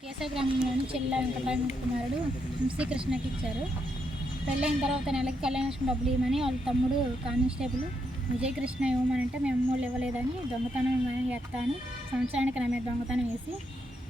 కేశవ గ్రామంలోని చెల్ల వెంకటరామ కుమారుడు శ్రీకృష్ణకి ఇచ్చారు. పెళ్ళైన తర్వాత నెలకి కళ్యాణలక్ష్మి డబ్బులు ఇవ్వమని వాళ్ళ తమ్ముడు కానిస్టేబుల్ విజయకృష్ణ ఇవ్వమనంటే మేము అమ్మోళ్ళు ఇవ్వలేదని దొంగతనం చేస్తా అని సంవత్సరానికి నా మీద దొంగతనం వేసి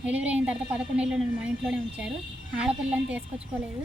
డెలివరీ అయిన తర్వాత పదకొండు పదకొండేళ్ళు నన్ను మా ఇంట్లోనే ఉంచారు. ఆడపిల్లని తీసుకొచ్చుకోలేదు.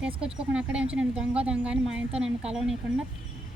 తీసుకొచ్చుకోకుండా అక్కడే ఉంచి నన్ను దొంగ దొంగ అని మా ఆయనతో నన్ను కలవనీయకుండా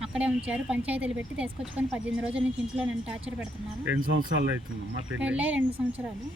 అక్కడే ఉంచారు. పంచాయతీలు పెట్టి తీసుకొచ్చుకొని పద్దెనిమిది రోజుల నుంచి ఇంట్లో నన్ను టార్చర్ పెడుతున్నారు. ఎన్ని సంవత్సరాలు అవుతుందమ్మా పెళ్ళి. పెళ్ళై రెండు సంవత్సరాలు.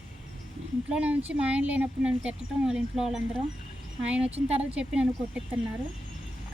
ఇంట్లోనే ఉంచి మా ఆయన లేనప్పుడు నన్ను తిట్టడం వాళ్ళ ఇంట్లో వాళ్ళందరూ. ఆయన వచ్చిన తర్వాత చెప్పి నన్ను కొట్టిస్తున్నారు.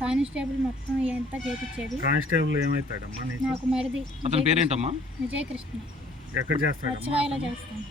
కానిస్టేబుల్ మొత్తం ఎంత చేపించేది. కానిస్టేబుల్ ఏమవుతాడమ్మా నీకు? నాకు మరిది అతని పేరేంటమ్మా? విజయకృష్ణ. ఎక్కడ చేస్తాడమ్మా వచ్చవాయిలో చేస్తాను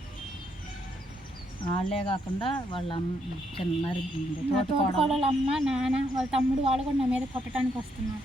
వాళ్ళే కాకుండా వాళ్ళ అమ్మ చిన్న మరి నా తోటి కోడలు. తోడుకోడళ్ళ అమ్మ నాన్న వాళ్ళ తమ్ముడు వాళ్ళు కూడా నా మీద కొట్టడానికి వస్తున్నారు.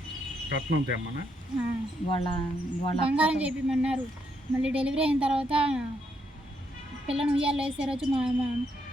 తెమ్మనా ఆ, వాళ్ళ వాళ్ళ బంగారం చేపిమన్నారు మళ్ళీ డెలివరీ అయిన తర్వాత పిల్లని ఉయ్యాలు వేసే రోజు మా మా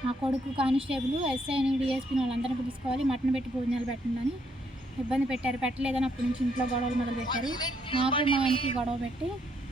మా కొడుకు కానిస్టేబుల్ ఎస్ఐని డిఎస్పీని వాళ్ళందరినీ పిలుచుకోవాలి మటన్ పెట్టి భోజనాలు పెట్టండి అని ఇబ్బంది పెట్టారు. పెట్టలేదని అప్పటి నుంచి ఇంట్లో గొడవలు మొదలు పెట్టారు నాకు మా ఆయనకి గొడవ పెట్టి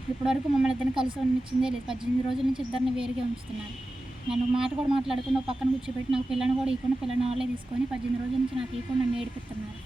ఇప్పటివరకు మమ్మల్ని ఇద్దరిని కలిసి ఉండించిందే లేదు. పద్దెనిమిది రోజుల నుంచి ఇద్దరిని వేరుగా ఉంచుతున్నారు. నన్ను మాట కూడా మాట్లాడకుండా ఒక పక్కన కూర్చోబెట్టి నాకు పిల్లని కూడా ఇవ్వకుండా పిల్లని వాళ్ళే తీసుకొని పద్దెనిమిది రోజుల నుంచి నాకు ఇవ్వకుండా నన్ను ఏడిపిస్తున్నారు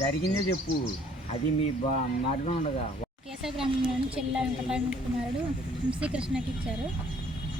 జరిగిందే చెప్పు. అది మీ బా మరణం ఉండగా కేశవ గ్రామంలోని చెల్ల వెంకటరామ కుమారుడు వంశీ కృష్ణకి ఇచ్చారు.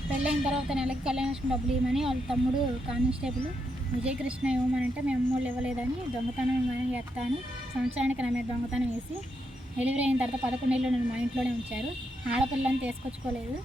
పెళ్ళైన తర్వాత నెలకి కళ్యాణలక్ష్మి డబ్బులు ఇవ్వమని వాళ్ళ తమ్ముడు కానిస్టేబుల్ విజయకృష్ణ ఇవ్వమనంటే మేము అమ్మోళ్ళు ఇవ్వలేదని దొంగతనం ఎత్తా అని సంవత్సరానికి నా మీద దొంగతనం వేసి డెలివరీ అయిన తర్వాత పదకొండు ఏళ్ళు నన్ను మా ఇంట్లోనే ఉంచారు. ఆడపిల్లని తీసుకొచ్చుకోలేదు.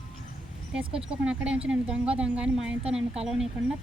తీసుకొచ్చుకోకుండా అక్కడే ఉంచి నన్ను దొంగ దొంగ అని మా ఆయనతో నన్ను కలవనీయకుండా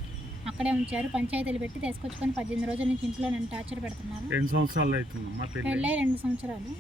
అక్కడే ఉంచారు. పంచాయతీలు పెట్టి తీసుకొచ్చుకొని పద్దెనిమిది రోజుల నుంచి ఇంట్లో నన్ను టార్చర్ పెడుతున్నారు. ఎన్ని సంవత్సరాలు పెళ్ళై రెండు సంవత్సరాలు.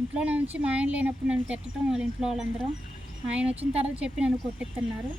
ఇంట్లోనే ఉంచి మా ఆయన లేనప్పుడు నన్ను తిట్టడం వాళ్ళ ఇంట్లో వాళ్ళందరూ. ఆయన వచ్చిన తర్వాత చెప్పి నన్ను కొట్టిస్తున్నారు.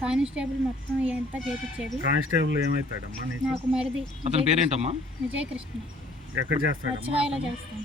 కానిస్టేబుల్ మొత్తం ఎంత చేపించేది? కానిస్టేబుల్ ఏమవుతాడమ్మా నీకు? నాకు మరిది అతని పేరేంటమ్మా? విజయకృష్ణ ఎక్కడ చేస్తాడమ్మా వచ్చవాయిలో చేస్తాను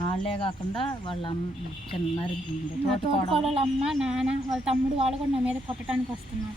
వాళ్ళే కాకుండా వాళ్ళ అమ్మ చిన్న మరి నా అమ్మ నాన్న వాళ్ళ తమ్ముడు వాళ్ళు కూడా నా మీద కొట్టడానికి వస్తున్నారు.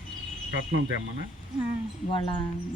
రత్నం తెమ్మనా? ఆ, వాళ్ళ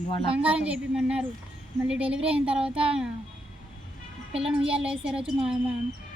వాళ్ళ బంగారం చేపిమన్నారు మళ్ళీ డెలివరీ అయిన తర్వాత పిల్లని ఉయ్యాలు వేసే రోజు మా మా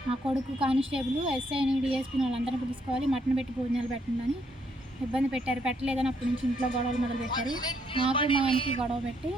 మా కొడుకు కానిస్టేబుల్ ఎస్ఐని డిఎస్పీని వాళ్ళందరినీ పిలుచుకోవాలి మటన్ పెట్టి భోజనాలు పెట్టండి అని ఇబ్బంది పెట్టారు పెట్టలేదని అప్పటి నుంచి ఇంట్లో గొడవలు మొదలు పెట్టారు. నాకు మా ఆయనకి గొడవ పెట్టి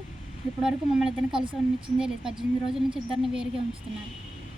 ఇప్పటివరకు మమ్మల్ని ఇద్దరిని కలిసి ఉండించిందే లేదు. పద్దెనిమిది రోజుల నుంచి ఇద్దరిని వేరుగా ఉంచుతున్నారు.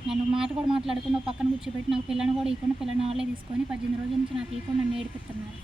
నన్ను మాట కూడా మాట్లాడకుండా ఒక పక్కన కూర్చోబెట్టి నాకు పిల్లని కూడా ఇవ్వకుండా పిల్లని వాళ్ళే తీసుకొని పద్దెనిమిది రోజుల నుంచి నాకు ఇవ్వకుండా నన్ను ఏడిపిస్తున్నారు.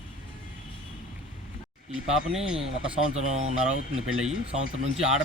ఈ పాపని ఒక సంవత్సరంన్నర అవుతుంది పెళ్ళయి సంవత్సరం నుంచి ఆడ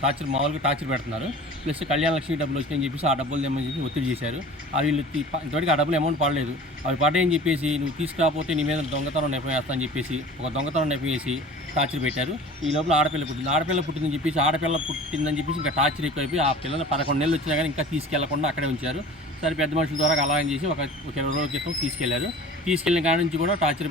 టార్చర్ మామూలుగా టార్చర్ పెడుతున్నారు. ప్లస్ కళ్యాణ లక్ష్మి డబ్బులు వచ్చినాయని చెప్పేసి ఆ డబ్బులు తెమ్మని చెప్పి ఒత్తిడి చేశారు. అవి వీళ్ళు ఇంతవరకు ఆ డబ్బులు అమౌంట్ పడలేదు. అవి పడ్డాయని చెప్పేసి నువ్వు తీసుకురాకపోతే నీ మీద దొంగతనం నెపం వేస్తా అని చెప్పేసి ఒక దొంగతనం నెపం వేసి టార్చర్ పెట్టారు. ఈ లోపల ఆడపిల్ల పుట్టింది. ఆడపిల్ల పుట్టిందని చెప్పేసి ఆడపిల్ల పుట్టిందని చెప్పేసి ఇంకా టార్చర్ ఎక్కువైపోయి ఆ పిల్లలు పదకొండు నెలలు వచ్చినా కానీ ఇంకా తీసుకెళ్ళకుండా అక్కడే ఉంచారు. సరే పెద్ద మనుషుల ద్వారా అలా అని చేసి ఒక ఒక ఇరవై రోజుల క్రితం తీసుకెళ్ళారు. తీసుకెళ్ళిన కాడ నుంచి కూడా టార్చర్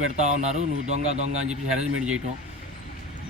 పెడతా ఉన్నారు. నువ్వు దొంగ దొంగ అని చెప్పేసి హెరాస్మెంట్ చేయటం.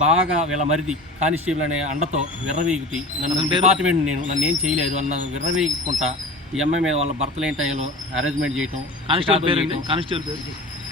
బాగా వీళ్ళ మరిది కానిస్టేబుల్ అనే అండతో విర్రవీగుతి నన్ను డిపార్ట్మెంట్ నేను నన్ను ఏం చేయలేదు అన్న విర్రవీగుకుంటా ఈ అమ్మాయి మీద వాళ్ళ భర్తలు ఏంటో అరేంజ్మెంట్ చేయటం కానిస్టేబుల్. కానిస్టేబుల్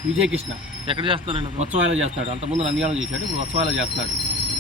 విజయకృష్ణ. ఎక్కడ చేస్తాడు ఉత్సవాలు చేస్తాడు. అంతకుముందు నంద్యాల చేశాడు ఇప్పుడు ఉత్సవాలు చేస్తాడు.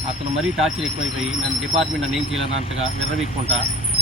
అతను మరీ టార్చర్ ఎక్కువైపోయి నన్ను డిపార్ట్మెంట్ నన్ను ఏం చేయాలన్నంతగా విర్రవీక్కుంటా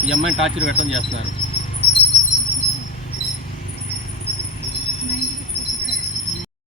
ఈ అమ్మాయిని టార్చర్ పెట్టడం చేస్తున్నారు.